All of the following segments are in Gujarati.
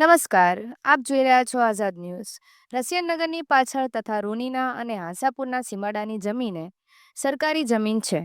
નમસ્કાર, આપ જોઈ રહ્યા છો આઝાદ ન્યૂઝ. રશિયન નગરની પાછળ તથા રોનીના અને હાંસાપુરના સીમાડાની જમીને સરકારી જમીન છે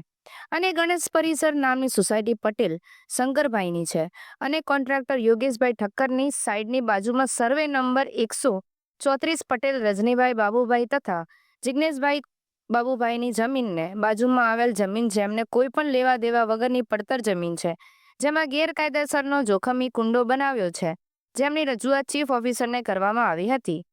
અને ગણેશ પરિસર નામની સોસાયટી પટેલ શંકરભાઈની છે અને કોન્ટ્રાક્ટર યોગેશભાઈ ઠક્કરની સાઈડની બાજુમાં સર્વે નંબર એકસો ચોત્રીસ પટેલ, રજનીભાઈ બાબુભાઈ તથા જિગ્નેશભાઈ બાબુભાઈની જમીનને બાજુમાં આવેલ જમીન જેમને કોઈ પણ લેવા દેવા વગરની પડતર જમીન છે, જેમાં ગેરકાયદેસરનો જોખમી કુંડો બનાવ્યો છે. જેમની રજૂઆત ચીફ ઓફિસરને કરવામાં આવી હતી.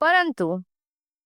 પરંતુ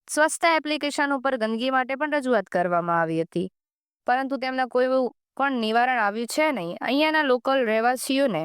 સ્વચ્છતા એપ્લિકેશન ઉપર ગંદકી માટે પણ રજૂઆત કરવામાં આવી હતી. પરંતુ તેમના કોઈ પણ નિવારણ આવ્યું છે નહીં. અહીંયાના લોકલ રહેવાસીઓને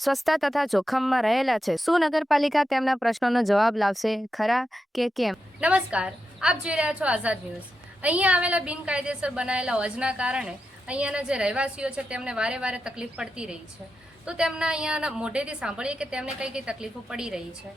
સ્વચ્છતા તથા જોખમમાં રહેલા છે. શું નગરપાલિકા તેમના પ્રશ્નોનો જવાબ લાવશે? ખરા કે કેમ? નમસ્કાર. આપ જોઈ રહ્યા છો આઝાદ ન્યૂઝ. અહીંયા આવેલા બિનકાયદેસર બનાવેલા હોજના કારણે અહીંયાના જે રહેવાસીઓ છે તેમને વારે વારે તકલીફ પડતી રહી છે. તો તેમના અહીંયાના મોઢેથી સાંભળીએ કે તેમને કઈ કઈ તકલીફો પડી રહી છે?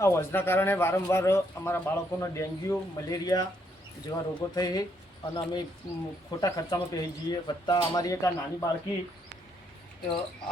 આ વજના કારણે વારંવાર અમારા બાળકોનો ડેન્ગ્યુ, મલેરિયા જેવા રોગો થઈ અને અમે ખોટા ખર્ચામાં પહેરી જઈએ. વત્તા અમારી એક આ નાની બાળકી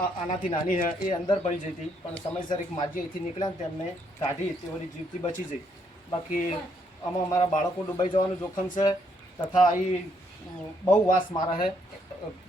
આનાથી નાની એ અંદર પડી જઈ હતી. પણ સમયસર એક માજી અહીંથી નીકળ્યા ને તેમને કાઢી તેઓની જીવતી બચી જઈ. બાકી આમાં અમારા બાળકો ડૂબાઈ જવાનું જોખમ છે તથા અહીં બહુ વાસ મારે છે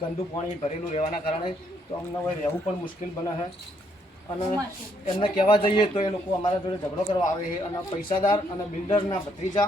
ગંદુ પાણી ભરેલું રહેવાના કારણે તો અમને હવે રહેવું પણ મુશ્કેલ બને છે. અને એમને કહેવા જઈએ તો એ લોકો અમારા જોડે ઝઘડો કરવા આવે છે અને પૈસાદાર અને બિલ્ડરના ભત્રીજા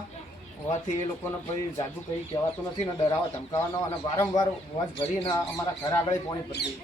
હોવાથી એ લોકોને કોઈ જાદુ કંઈ કહેવાતું નથી ને ડરાવા ધમકાવાનો અને વારંવાર અવાજ ભરીને અમારા ઘર આગળ પાણી ભરતી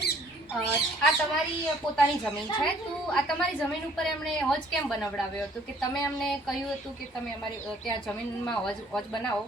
આ તમારી પોતાની જમીન છે? તો આ તમારી જમીન ઉપર એમણે હોજ કેમ બનાવડાવ્યો હતો? કે તમે એમને કહ્યું હતું કે તમે અમારી ત્યાં જમીનમાં હોજ હોજ બનાવો?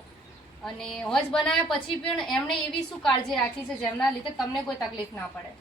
અને હોજ બનાવ્યા પછી પણ એમણે એવી શું કાળજી રાખી છે જેમના લીધે તમને કોઈ તકલીફ ના પડે?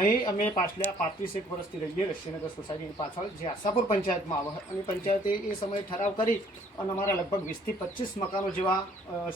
અહીં અમે પાછલા પાંત્રીસ એક વર્ષથી રહીએ રશિયાનગર સોસાયટીની પાછળ, જે આશાપુર પંચાયતમાં આવે અને પંચાયતે એ સમયે ઠરાવ કરી અને અમારા લગભગ વીસથી પચીસ મકાનો જેવા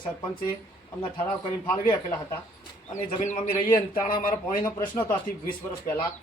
સરપંચે અમને ઠરાવ કરીને ફાળવી આપેલા હતા. અને જમીનમાં અમે રહીએ અને ત્યાં અમારા પાણીનો પ્રશ્ન હતો આજથી વીસ વર્ષ પહેલાં.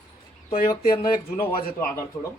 તો એ વખતે એમનો એક જૂનો વોજ હતો આગળ થોડો.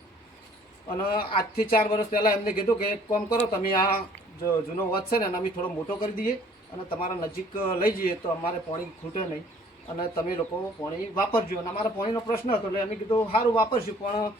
અને આજથી ચાર વર્ષ પહેલાં એમને કીધું કે, એક કામ કરો, તમે આ જૂનો વધ છે ને એને અમે થોડો મોટો કરી દઈએ અને તમારા નજીક લઈ જઈએ તો અમારે પાણી ખૂટે નહીં. અને તમે લોકો પાણી વાપરજો. અને અમારા પાણીનો પ્રશ્ન હતો એટલે અમે કીધું સારું વાપરશું પણ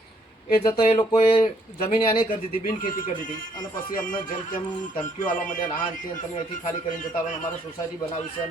એ જતાં એ લોકોએ જમીન એને કરી દીધી બિન ખેતી કરી દીધી. અને પછી અમને જેમ તેમ ધમકીઓ આવવા માંડ્યા આ અંતે તમે અહીંથી ખાલી કરીને જતા રહો અમારે સોસાયટી બનાવી છે.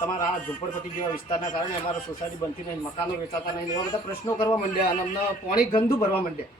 તમારા આ ઝુંપડપટ્ટી જેવા વિસ્તારના કારણે અમારા સોસાયટી બનતી નહીં મકાનો વેચાતા નહીં એવા બધા પ્રશ્નો કરવા માંડ્યા અને અમને પાણી ગંદુ ભરવા માંડ્યા.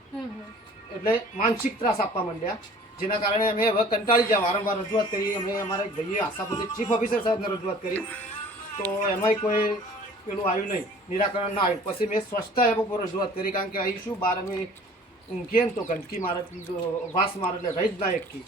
એટલે માનસિક ત્રાસ આપવા માંડ્યા. જેના કારણે અમે હવે કંટાળી ગયા વારંવાર રજૂઆત કરી, અમે અમારે જઈએ આશાપુરથી ચીફ ઓફિસર સાહેબને રજૂઆત કરી. તો એમાંય કોઈ પેલું આવ્યું નહીં, નિરાકરણ ના આવ્યું. પછી મેં સ્વચ્છતા એપ ઉપર રજૂઆત કરી, કારણ કે અહીં શું બહાર અમે ઊંઘીએ ને તો ગંદકી મારે, વાસ મારે, એટલે રહી જ ના એકથી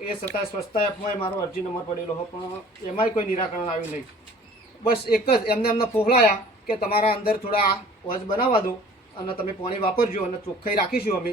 એ છતાં સ્વચ્છતા એપમાં મારો અરજી નંબર પડેલો હોય પણ એમાંય કોઈ નિરાકરણ આવ્યું નહીં. બસ એક જ એમને એમને ફોફલાયા કે તમારા અંદર થોડા વોચ બનાવવા દો અને તમે પાણી વાપરજો અને ચોખ્ખાઈ રાખીશું અમે.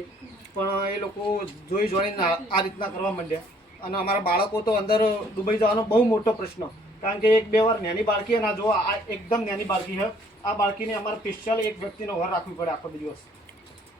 પણ એ લોકો જોઈ જોઈને આ રીતના કરવા માંડ્યા. અને અમારા બાળકો તો અંદર ડૂબાઈ જવાનો બહુ મોટો પ્રશ્ન. કારણ કે એક બે વાર નાની બાળકી અને જો આ એકદમ નાની બાળકી છે. આ બાળકીને અમારે સ્પેશિયલ એક વ્યક્તિનો વર રાખવી પડે આખો દિવસ.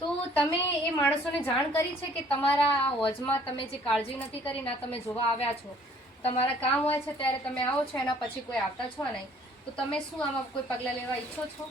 તો તમે એ માણસોને જાણ કરી છે કે તમારા આ હોજમાં તમે જે કાળજી નથી કરી ના તમે જોવા આવ્યા છો તમારા કામ હોય છે ત્યારે તમે આવો છો એના પછી કોઈ આવતા છો નહીં. તો તમે શું આમાં કોઈ પગલાં લેવા ઈચ્છો છો?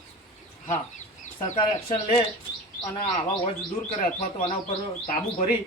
હા. સરકાર એક્શન લે અને આવા વોચ દૂર કરે અથવા તો આના ઉપર તાબુ ભરી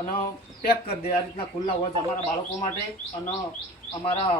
અને પેક કરી દે. આ રીતના ખુલ્લા વોચ અમારા બાળકો માટે અને અમારા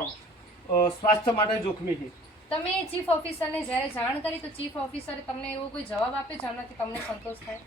સ્વાસ્થ્ય માટે જોખમી છે. તમે ચીફ ઓફિસરને જ્યારે જાણ કરી તો ચીફ ઓફિસરે તમને એવો કોઈ જવાબ આપે જેનાથી તમને સંતોષ થાય?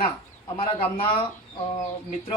ના. અમારા ગામના મિત્ર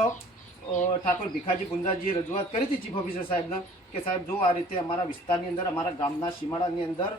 ઠાકોર ભીખાજી પુંજાજીએ રજૂઆત કરી હતી ચીફ ઓફિસર સાહેબને કે સાહેબ જો આ રીતે અમારા વિસ્તારની અંદર અમારા ગામના સીમાડાની અંદર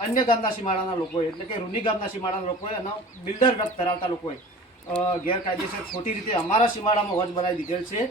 અન્ય ગામના સીમાડાના લોકોએ, એટલે કે રૂની ગામના સીમાડાના લોકોએ અને બિલ્ડર વર્ગ ધરાવતા લોકોએ ગેરકાયદેસર ખોટી રીતે અમારા સીમાડામાં વજ બનાવી દીધેલ છે.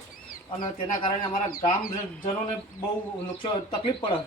અને તેના કારણે અમારા ગામજનોને બહુ નુકસાન તકલીફ પડે.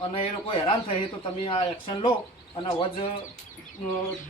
અને એ લોકો હેરાન થાય, તો તમે આ એક્શન લો અને વજ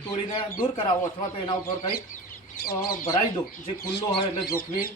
તોડીને દૂર કરાવો અથવા તો એના ઉપર કંઈક ભરાઈ દો, જે ખુલ્લો હોય એટલે જોખમી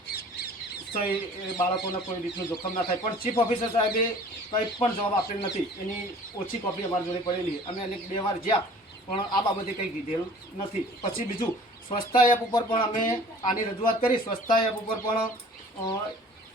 એ બાળકોને કોઈ રીતનું જોખમ ના થાય. પણ ચીફ ઓફિસર સાહેબે કંઈ પણ જવાબ આપેલ નથી. એની ઓછી કોપી અમારી જોડે પડેલી. અમે એને બે વાર જ્યાં પણ આ બાબતે કંઈ કીધેલ નથી. પછી બીજું સ્વચ્છતા એપ ઉપર પણ અમે આની રજૂઆત કરી. સ્વચ્છતા એપ ઉપર પણ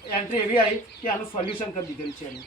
એન્ટ્રી એવી આવી કે આનું સોલ્યુશન કરી દીધેલું છે એનું.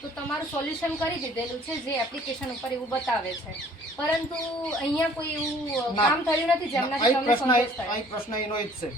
તો તમારું સોલ્યુશન કરી દીધેલું છે જે એપ્લિકેશન ઉપર એવું બતાવે છે. પરંતુ અહીંયા કોઈ એવું કામ થયું નથી જેમનાથી તમને પ્રશ્ન એનો જ છે.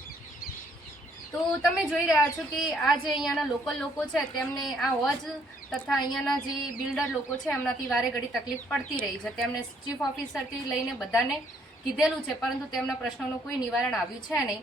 તો તમે જોઈ રહ્યા છો કે આ જે અહીંયાના લોકલ લોકો છે, તેમને આ હોજ તથા અહીંયાના જે બિલ્ડર લોકો છે, એમનાથી વારે ઘડી તકલીફ પડતી રહી છે. તેમને ચીફ ઓફિસરથી લઈને બધાને કીધેલું છે, પરંતુ તેમના પ્રશ્નોનું કોઈ નિવારણ આવ્યું છે નહીં.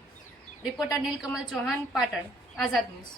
Reporter Neelkamal Chauhan, Patan, Azad news.